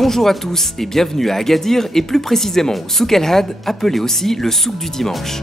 Bonjour à tous et bienvenue à Agadir et plus précisément au Souk El Had, appelé aussi le Souk du dimanche.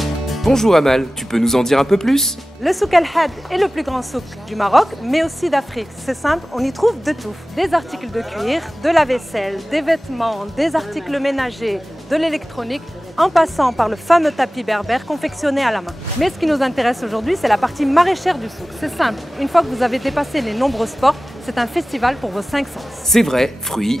Bonjour Amal, tu peux nous en dire un peu plus? Le souk El Had est le plus grand souk du Maroc, mais aussi d'Afrique. C'est simple, on y trouve de tout. Des articles de cuir, de la vaisselle, des vêtements, des articles ménagers, de l'électronique, en passant par le fameux tapis berbère confectionné à la main. Mais ce qui nous intéresse aujourd'hui, c'est la partie maraîchère du souk. C'est simple, une fois que vous avez dépassé les nombreux sports, c'est un festival pour vos cinq sens. C'est vrai, fruits,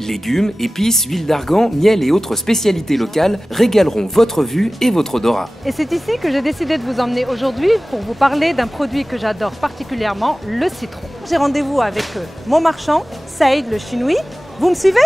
légumes, épices, huile d'argan, miel et autres spécialités locales régaleront votre vue et votre odorat. Et c'est ici que j'ai décidé de vous emmener aujourd'hui pour vous parler d'un produit que j'adore particulièrement, le citron. J'ai rendez-vous avec euh, mon marchand, Saïd le Chinois. Vous me suivez?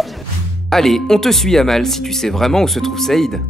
Allez, on te suit Amal si tu sais vraiment où se trouve Saïd.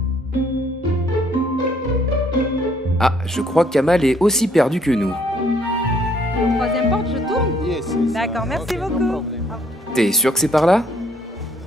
Ah, je crois qu'Amal est aussi perdu que nous. Troisième porte, je tourne. D'accord, merci beaucoup. T'es sûr que c'est par là?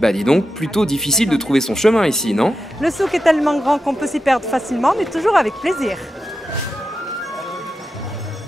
Bah dis donc, plutôt difficile de trouver son chemin ici, non? Le souk est tellement grand qu'on peut s'y perdre facilement, mais toujours avec plaisir.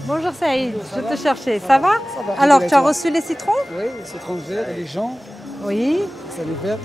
Bonjour Saïd, je te cherchais, ça va. va, Alors, tu as reçu les citrons? Oui, les citrons verts et les gens, Oui, ça les verts,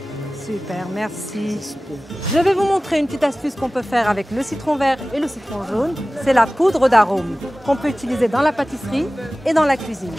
super, merci. super. Je vais vous montrer une petite astuce qu'on peut faire avec le citron vert et le citron jaune. C'est la poudre d'arôme qu'on peut utiliser dans la pâtisserie et dans la cuisine.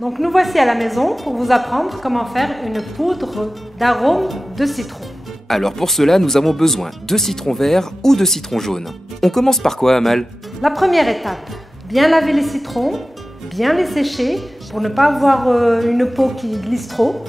Donc nous voici à la maison pour vous apprendre comment faire une poudre d'arôme de citron. Alors pour cela, nous avons besoin de citron vert ou de citron jaune. On commence par quoi Amal? La première étape, bien laver les citrons, bien les sécher pour ne pas avoir euh, une peau qui glisse trop.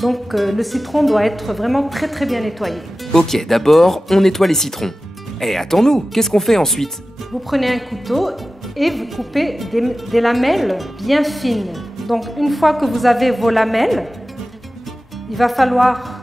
Donc euh, le citron doit être vraiment très très bien nettoyé. Ok, d'abord, on nettoie les citrons. Eh, attends-nous, qu'est-ce qu'on fait ensuite? Vous prenez un couteau et vous coupez des, des lamelles bien fines. Donc une fois que vous avez vos lamelles, il va falloir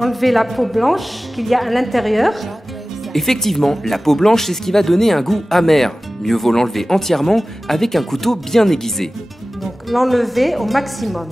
enlever la peau blanche qu'il y a à l'intérieur. Effectivement, la peau blanche, c'est ce qui va donner un goût amer. Mieux vaut l'enlever entièrement avec un couteau bien aiguisé. Donc l'enlever au maximum.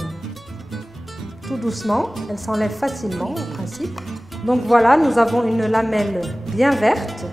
Tout doucement, elle s'enlève facilement en principe. Donc voilà, nous avons une lamelle bien verte.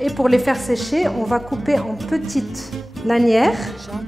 Et pour les faire sécher, on va couper en petites lanières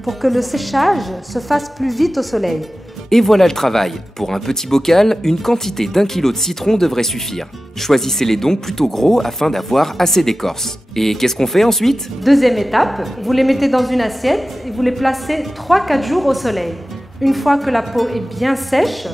pour que le séchage se fasse plus vite au soleil. Et voilà le travail. Pour un petit bocal, une quantité d'un kilo de citron devrait suffire. Choisissez-les donc plutôt gros afin d'avoir assez d'écorce. Et qu'est-ce qu'on fait ensuite? Deuxième étape, vous les mettez dans une assiette et vous les placez 3-4 jours au soleil. Une fois que la peau est bien sèche,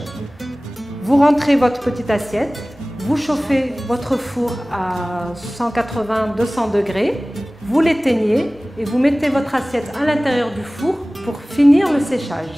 vous rentrez votre petite assiette, vous chauffez votre four à 180-200 degrés, vous l'éteignez et vous mettez votre assiette à l'intérieur du four pour finir le séchage.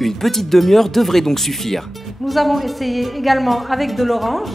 Une petite demi-heure devrait donc suffire. Nous avons essayé également avec de l'orange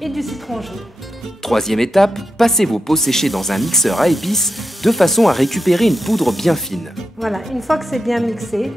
et du citron jaune. Troisième étape, passez vos peaux séchées dans un mixeur à épices de façon à récupérer une poudre bien fine. Voilà, une fois que c'est bien mixé,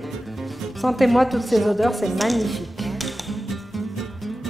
sentez-moi toutes ces odeurs, c'est magnifique.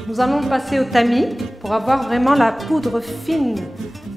Nous allons passer au tamis pour avoir vraiment la poudre fine.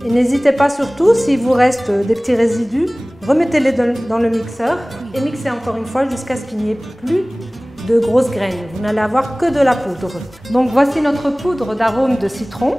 Et n'hésitez pas surtout, s'il vous reste des petits résidus, remettez-les dans le mixeur et mixez encore une fois jusqu'à ce qu'il n'y ait plus de grosses graines. Vous n'allez avoir que de la poudre. Donc voici notre poudre d'arôme de citron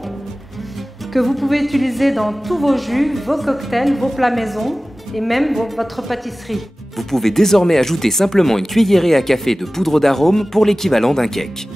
que vous pouvez utiliser dans tous vos jus, vos cocktails, vos plats maison et même votre pâtisserie. Vous pouvez désormais ajouter simplement une cuillerée à café de poudre d'arôme pour l'équivalent d'un cake.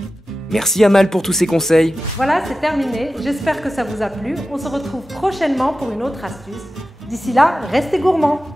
Merci Amal pour tous ces conseils. Voilà, c'est terminé. J'espère que ça vous a plu. On se retrouve prochainement pour une autre astuce. D'ici là, restez gourmands.